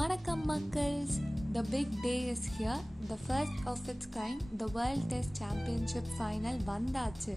மக்கள்ஸ் the big day is here the first of its kind the world test championship final வந்தாச்சு.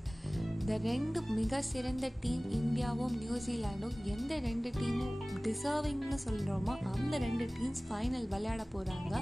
இந்த ரெண்டு மிக சிறந்த டீம் இந்தியாவும் நியூசிலாண்டும் எந்த ரெண்டு டீமும் டிசர்விங்னு சொல்கிறோமோ அந்த ரெண்டு டீம்ஸ் ஃபைனல் விளையாட போகிறாங்க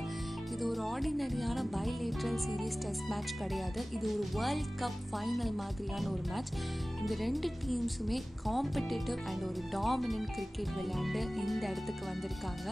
இது ஒரு ஆர்டினரியான பைலேட்ரல் சீரீஸ் டெஸ்ட் மேட்ச் கிடையாது. இது ஒரு வேர்ல்ட் கப் ஃபைனல் மாதிரியான ஒரு மேட்ச் இந்த ரெண்டு டீம்ஸுமே காம்படிட்டிவ் அண்ட் ஒரு டாமினன்ட் கிரிக்கெட் விளையாண்டு இந்த இடத்துக்கு வந்திருக்காங்க.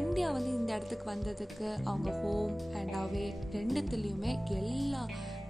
இந்தியா வந்து இந்த இடத்துக்கு வந்ததுக்கு அவங்க ஹோம் அண்ட் அவே ரெண்டுத்துலேயுமே எல்லா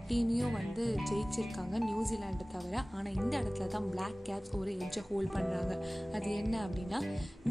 டீமையும் வந்து ஜெயிச்சிருக்காங்க நியூசிலாண்டு தவிர. ஆனால் இந்த இடத்துல தான் பிளாக் கேப்ஸ் ஒரு எட்ஜை ஹோல்ட் பண்ணுறாங்க அது என்ன அப்படின்னா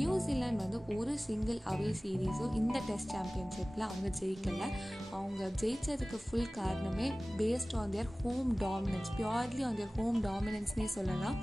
நியூசிலாந்து வந்து ஒரு சிங்கிள் அவே சீரீஸும் இந்த டெஸ்ட் சாம்பியன்ஷிப்பில் அவங்க ஜெயிக்கலை. அவங்க ஜெயித்ததுக்கு ஃபுல் காரணமே based on their home dominance purely on their home டாமினன்ஸ்னே சொல்லலாம்.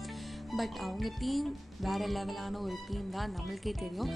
பட் அவங்க டீம் வேறு லெவலான ஒரு டீம் தான் நம்மளுக்கே தெரியும்.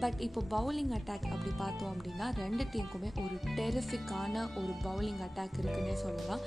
பட் இப்போ பவுலிங் அட்டாக் அப்படி பார்த்தோம் அப்படின்னா ரெண்டு டீமுக்குமே ஒரு டெரிஃபிக்கான ஒரு பவுலிங் அட்டாக் இருக்குன்னே சொல்லலாம்.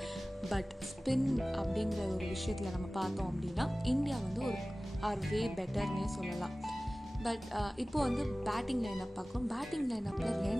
பட் ஸ்பின் அப்படிங்கிற ஒரு விஷயத்தில் நம்ம பார்த்தோம் அப்படின்னா இந்தியா வந்து ஒரு ஆர் வே பெட்டர்னே சொல்லலாம். பட் இப்போ வந்து பேட்டிங் லைனப் பார்க்குறோம் பேட்டிங் லைனப்பில்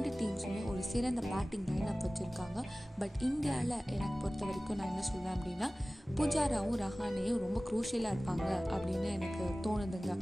சிறந்த பேட்டிங் லைனப் வச்சுருக்காங்க. பட் இந்தியாவில் எனக்கு பொறுத்த வரைக்கும் நான் என்ன சொல்வேன் அப்படின்னா புஜாராவும் ரஹானேயும் ரொம்ப குரூஷியலாக இருப்பாங்க அப்படின்னு எனக்கு தோணுதுங்க.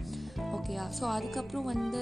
ஓகேயா ஸோ அதுக்கப்புறம் வந்து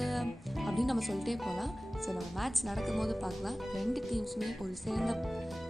அப்படின்னு நம்ம சொல்லிட்டே போகலாம் ஸோ நம்ம மேட்ச் நடக்கும்போது பார்க்கலாம். ரெண்டு டீம்ஸுமே ஒரு சிறந்த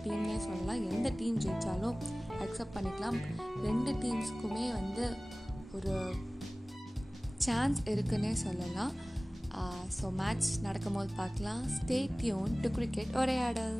டீம்னே சொல்லலாம். எந்த டீம் ஜெயித்தாலும் அக்செப்ட் பண்ணிக்கலாம். ரெண்டு டீம்ஸ்க்குமே வந்து ஒரு சான்ஸ் இருக்குன்னே சொல்லலாம். ஸோ மேட்ச் நடக்கும்போது பார்க்கலாம். ஸ்டே டியூன் டு கிரிக்கெட் ஒரே ஆடல்